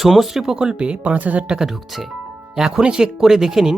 সমশ্রী প্রকল্পে পাঁচ হাজার টাকা ঢুকছে। এখনই চেক করে দেখে নিন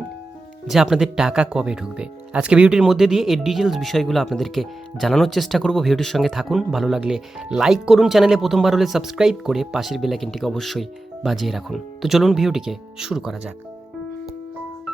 যে আপনাদের টাকা কবে ঢুকবে। আজকে ভিডিওটির মধ্যে দিয়ে এর ডিটেলস বিষয়গুলো আপনাদেরকে জানানোর চেষ্টা করব। ভিডিওটির সঙ্গে থাকুন, ভালো লাগলে লাইক করুন চ্যানেলে প্রথমবার হলে সাবস্ক্রাইব করে পাশের বেলাইকনটিকে অবশ্যই বাজিয়ে রাখুন। তো চলুন ভিডিওটিকে শুরু করা যাক।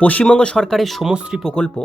পশ্চিমবঙ্গ সরকারের সমশ্রী প্রকল্প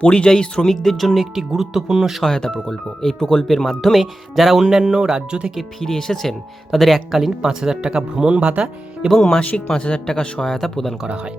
পরিযায়ী শ্রমিকদের জন্য একটি গুরুত্বপূর্ণ সহায়তা প্রকল্প। এই প্রকল্পের মাধ্যমে যারা অন্যান্য রাজ্য থেকে ফিরে এসেছেন, তাদের এককালীন পাঁচ হাজার টাকা ভ্রমণ ভাতা এবং মাসিক পাঁচ হাজার টাকা সহায়তা প্রদান করা হয়।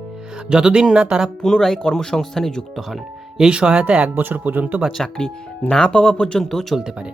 যতদিন না তারা পুনরায় কর্মসংস্থানে যুক্ত হন, এই সহায়তা এক বছর পর্যন্ত বা চাকরি না পাওয়া পর্যন্ত চলতে পারে।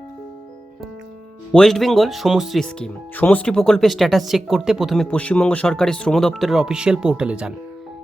West Bengal Samashree scheme. Samashree প্রকল্পের স্ট্যাটাস চেক করতে প্রথমে পশ্চিমবঙ্গ সরকারের শ্রম দপ্তরের অফিসিয়াল পোর্টালে যান।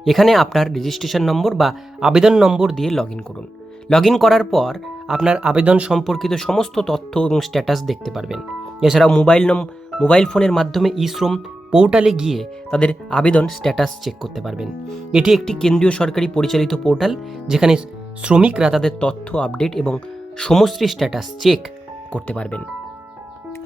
এখানে আপনার রেজিস্ট্রেশন নম্বর বা আবেদন নম্বর দিয়ে লগ করুন। লগ করার পর আপনার আবেদন সম্পর্কিত সমস্ত তথ্য এবং স্ট্যাটাস দেখতে পারবেন। এছাড়াও মোবাইল নম মোবাইল ফোনের মাধ্যমে ই শ্রম পোর্টালে গিয়ে তাদের আবেদন স্ট্যাটাস চেক করতে পারবেন। এটি একটি কেন্দ্রীয় সরকারি পরিচালিত পোর্টাল যেখানে শ্রমিকরা তাদের তথ্য আপডেট এবং সমশ্রী স্ট্যাটাস চেক করতে পারবেন।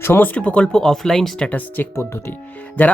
সমষ্টি প্রকল্প অফলাইন স্ট্যাটাস চেক পদ্ধতি। যারা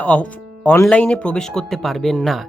অনলাইনে প্রবেশ করতে পারবেন না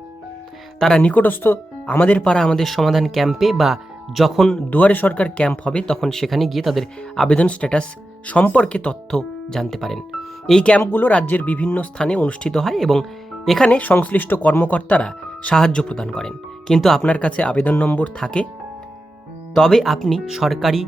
তারা নিকটস্থ আমাদের পাড়া আমাদের সমাধান ক্যাম্পে বা যখন দুয়ারে সরকার ক্যাম্প হবে তখন সেখানে গিয়ে তাদের আবেদন স্ট্যাটাস সম্পর্কে তথ্য জানতে পারেন। এই ক্যাম্পগুলো রাজ্যের বিভিন্ন স্থানে অনুষ্ঠিত হয় এবং এখানে সংশ্লিষ্ট কর্মকর্তারা সাহায্য প্রদান করেন। কিন্তু আপনার কাছে আবেদন নম্বর থাকে, তবে আপনি সরকারি,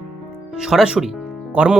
সরাসরি কর্ম,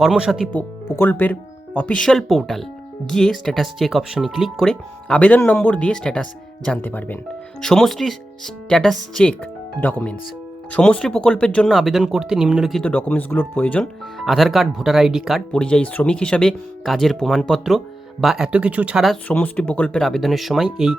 কর্মসাথী প্রকল্পের অফিসিয়াল পোর্টাল গিয়ে স্ট্যাটাস চেক অপশনে ক্লিক করে আবেদন নম্বর দিয়ে স্ট্যাটাস জানতে পারবেন। সমষ্টি স্ট্যাটাস চেক ডকুমেন্টস। সমষ্টি প্রকল্পের জন্য আবেদন করতে নিম্নলিখিত ডকুমেন্টসগুলোর প্রয়োজন, Aadhaar card, voter ID card, পরিযায়ী শ্রমিক হিসাবে, কাজের প্রমাণপত্র বা এত কিছু ছাড়া সমষ্টি প্রকল্পের আবেদনের সময় এই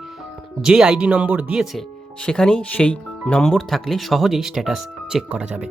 যে আইডি নম্বর দিয়েছে, সেখানেই সেই নম্বর থাকলে সহজেই স্ট্যাটাস চেক করা যাবে।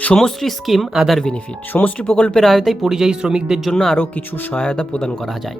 Samashree scheme other benefit. Samashree প্রকল্পের আয়তায় পরিযায়ী শ্রমিকদের জন্য আরও কিছু সহায়তা প্রদান করা যায়।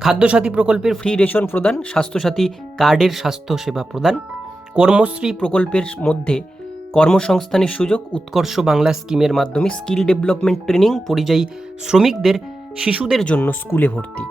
খাদ্যসাথী প্রকল্পের ফ্রি রেশন প্রদান, স্বাস্থ্যসাথী কার্ডের স্বাস্থ্য সেবা প্রদান, কর্মশ্রী প্রকল্পের মধ্যে কর্মসংস্থানের সুযোগ, উৎকর্ষ বাংলা স্কিমের মাধ্যমে স্কিল ডেভেলপমেন্ট ট্রেনিং, পরিযায়ী শ্রমিকদের, শিশুদের জন্য স্কুলে ভর্তি।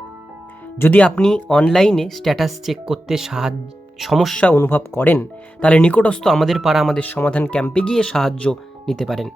যদি আপনি অনলাইনে স্ট্যাটাস চেক করতে সাহায্য, সমস্যা অনুভব করেন, তাহলে নিকটস্থ আমাদের পাড়া আমাদের সমাধান ক্যাম্পে গিয়ে সাহায্য নিতে পারেন।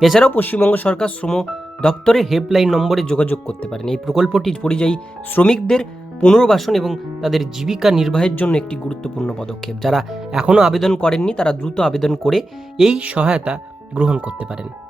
এছাড়াও পশ্চিমবঙ্গ সরকার শ্রম দপ্তরের হেল্পলাইন নম্বরে যোগাযোগ করতে পারেন। এই প্রকল্পটি পরিযায়ী শ্রমিকদের পুনর্বাসন এবং তাদের জীবিকা নির্বাহের জন্য একটি গুরুত্বপূর্ণ পদক্ষেপ। যারা এখনও আবেদন করেননি, তারা দ্রুত আবেদন করে এই সহায়তা গ্রহণ করতে পারেন।